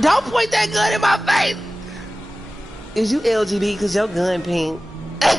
Don't point that gun in my face. Is you L G B because your gun pink?